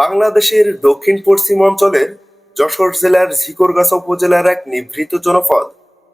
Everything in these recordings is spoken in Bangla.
বাংলাদেশের দক্ষিণ পশ্চিম অঞ্চলের যশোর জেলার ঝিকরগাছা উপজেলার এক নিভৃত জনপদ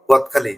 গদখালি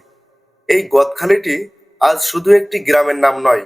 এই গদখালিটি আজ শুধু একটি গ্রামের নাম নয়,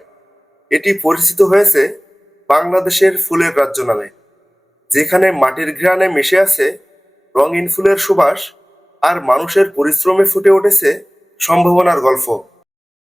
এটি পরিচিত হয়েছে বাংলাদেশের ফুলের রাজ্য নামে, যেখানে মাটির ঘ্রাণে মিশে আছে রঙিন ফুলের সুবাস আর মানুষের পরিশ্রমে ফুটে উঠেছে সম্ভাবনার গল্প।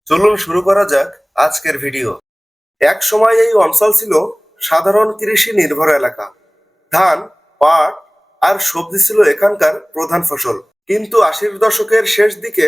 চলুন শুরু করা যাক আজকের ভিডিও। এক সময় এই অঞ্চল ছিল সাধারণ কৃষি নির্ভর এলাকা। ধান, পাট আর সবজি ছিল এখানকার প্রধান ফসল। কিন্তু আশির দশকের শেষ দিকে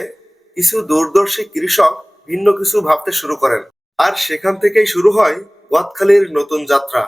কিছু দূরদর্শী কৃষক ভিন্ন কিছু ভাবতে শুরু করেন। আর সেখান থেকেই শুরু হয় গদখালির নতুন যাত্রা।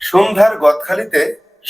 সন্ধ্যার গদখালিতে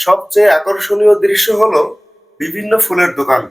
সবচেয়ে আকর্ষণীয় দৃশ্য হলো বিভিন্ন ফুলের দোকান।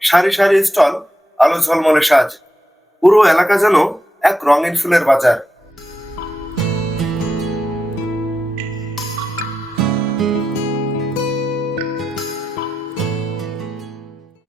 সারি সারি স্টল, আলো ঝলমলে সাজ। পুরো এলাকা যেন এক রঙিন ফুলের বাজার।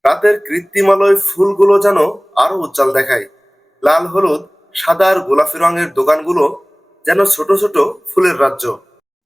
রাতের কৃত্রিমালয় ফুলগুলো যেন আরও উজ্জ্বল দেখায়। লাল হলুদ, সাদা আর গোলাপি রঙের দোকানগুলো যেন ছোট ছোট ফুলের রাজ্য।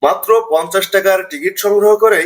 মাত্র পঞ্চাশ টাকার টিকিট সংগ্রহ করে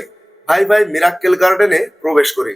ভাই ভাই মিরাক্কেল গার্ডেনে প্রবেশ করি।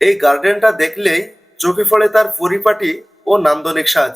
এই গার্ডেনটা দেখলেই চোখে পড়ে তার পরিপাটি ও নান্দনিক সাজ।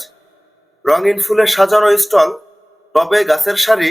রঙিন ফুলে সাজানো স্টল, টবে গাছের সারি,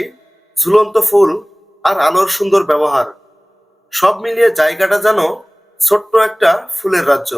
ঝুলন্ত ফুল আর আলোর সুন্দর ব্যবহার। সব মিলিয়ে জায়গাটা যেন ছোট্ট একটা ফুলের রাজ্য।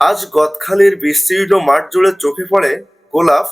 আজ গদখালির বিস্তীর্ণ মাঠ জুড়ে চোখে পড়ে গোলাপ,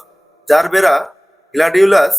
জারবেরা, গ্লাডিউলাস,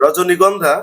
রজনীগন্ধা,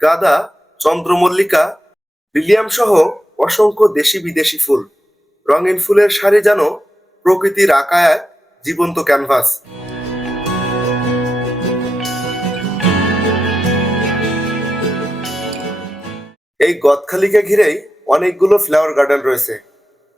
গাঁদা, চন্দ্রমল্লিকা লিলিয়াম সহ অসংখ্য দেশি বিদেশি ফুল। রঙিন ফুলের সারি যেন প্রকৃতির আঁকা এক জীবন্ত ক্যানভাস। এই গদখালিকে ঘিরেই অনেকগুলো ফ্লাওয়ার গার্ডেন রয়েছে।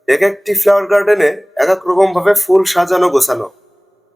এক একটি ফ্লাওয়ার গার্ডেনে এক এক রকম ভাবে ফুল সাজানো, গোছানো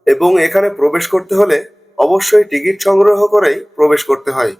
এবং এখানে প্রবেশ করতে হলে অবশ্যই টিকিট সংগ্রহ করেই প্রবেশ করতে হয়।